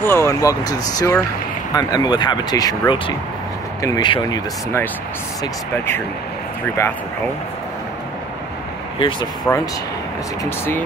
Hello and welcome to this tour. I'm Emma with Habitation Realty. Gonna be showing you this nice six bedroom, three bathroom home. Here's the front, as you can see.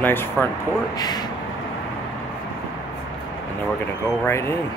Nice front porch. And then we're gonna go right in.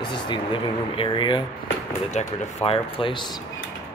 This is the living room area with a decorative fireplace.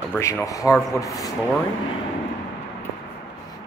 Original hardwood flooring.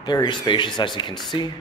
Very spacious as you can see.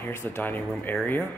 Here's the dining room area.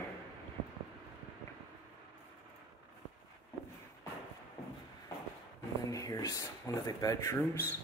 And then here's one of the bedrooms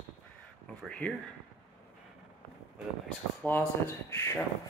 over here with a nice closet, shelf.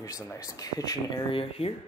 Here's a nice kitchen area here.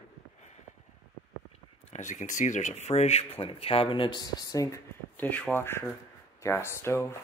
As you can see, there's a fridge, plenty of cabinets, sink, dishwasher, gas stove.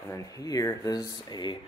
And then here, there's a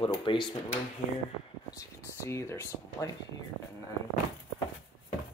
little basement room here. As you can see, there's some light here. And then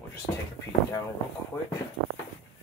we'll just take a peek down real quick.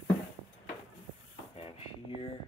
And here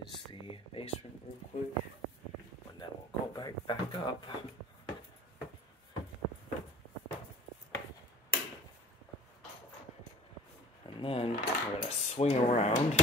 is the basement real quick. And then we'll go back, back up. And then we're gonna swing around.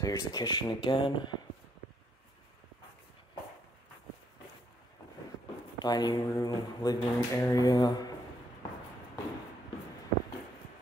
So here's the kitchen again. Dining room, living area.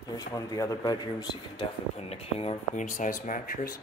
Here's one of the other bedrooms. You can definitely put in a king or queen size mattress.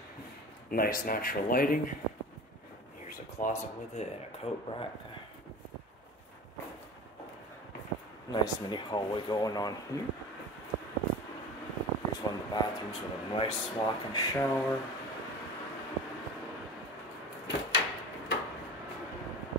Nice natural lighting. Here's a closet with it and a coat rack. Nice mini hallway going on here. Here's one of the bathrooms with a nice walk-in shower.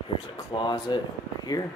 Here's a closet over here.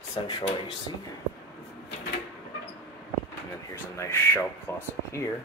Central AC. And then here's a nice shelf closet here.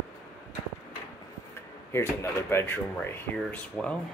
Here's another bedroom right here as well.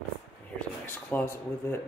And here's a nice closet with it.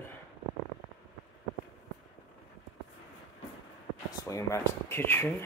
Swinging back to the kitchen.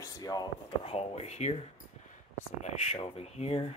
Here's the all other hallway here. Some nice shelving here.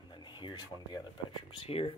And then here's one of the other bedrooms here.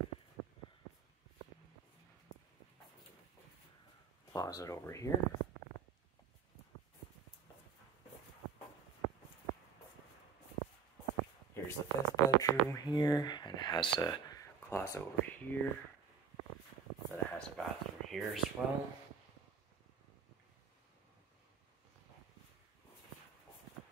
Closet over here. Here's the fifth bedroom here, and it has a closet over here. Then it has a bathroom here as well.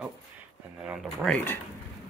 Oh, and then on the right,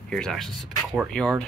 here's access to the courtyard.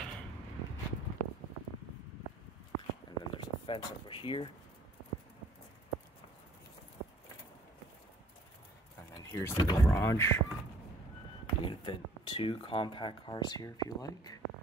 And then there's a fence over here. And then here's the garage. You can fit two compact cars here if you like.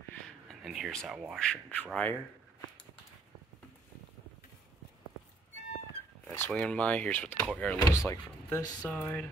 And then here's that washer and dryer. And swinging by, here's what the courtyard looks like from this side.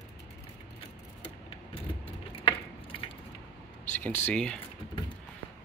Can see.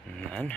And then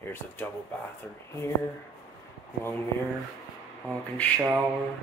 here's a double bathroom here. Long mirror, walk-in shower.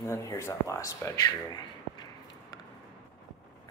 And then here's that last bedroom.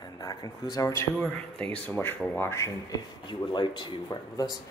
And that concludes our tour. Thank you so much for watching. If you would like to work with us,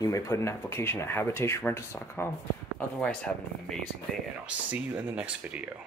you may put an application at habitationrentals.com. Otherwise, have an amazing day, and I'll see you in the next video.